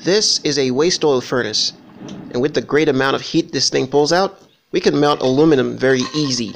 This is a waste oil furnace, and with the great amount of heat this thing pulls out, we can melt aluminum very easy.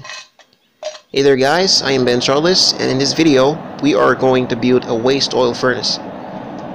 Hey there guys, I am Ben Charles, and in this video, we are going to build a waste oil furnace.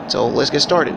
So let's get started.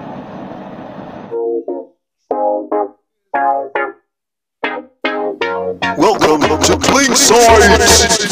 Welcome to Blink Site!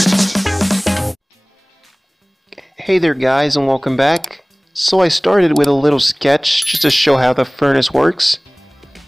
Hey there guys and welcome back. So I started with a little sketch just to show how the furnace works.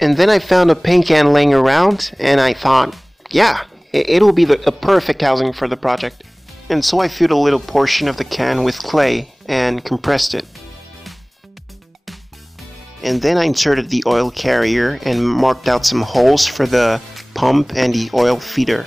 And then I found a paint can laying around and I thought, yeah, it'll be the, a perfect housing for the project. And so I filled a little portion of the can with clay and compressed it. And then I inserted the oil carrier and marked out some holes for the pump and the oil feeder.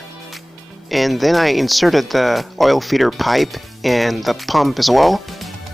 And then I inserted the oil feeder pipe and the pump as well.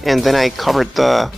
And then I covered the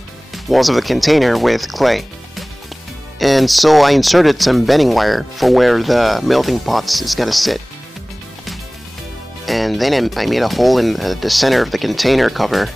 walls of the container with clay. And so I inserted some bending wire for where the melting pots is gonna sit. And then I made a hole in the center of the container cover.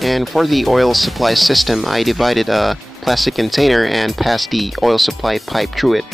And for the oil supply system, I divided a plastic container and passed the oil supply pipe through it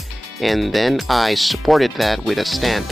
and then I supported that with a stand.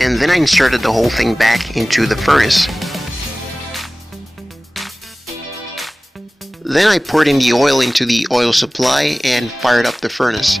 And then I inserted the whole thing back into the furnace. Then I poured in the oil into the oil supply and fired up the furnace.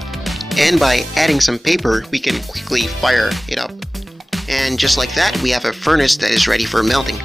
And by adding some paper, we can quickly fire it up. And just like that, we have a furnace that is ready for melting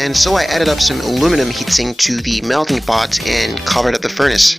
and so I added up some aluminum heatsink to the melting pot and covered up the furnace.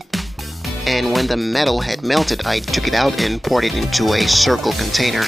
And when the metal had melted, I took it out and poured it into a circle container.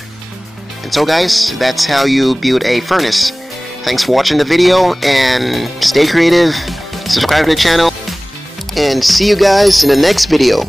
And so guys, that's how you build a furnace. Thanks for watching the video, and stay creative, subscribe to the channel, and see you guys in the next video.